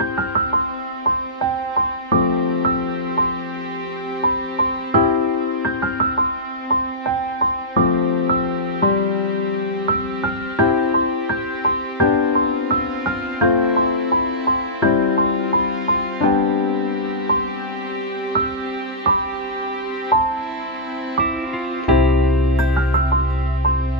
you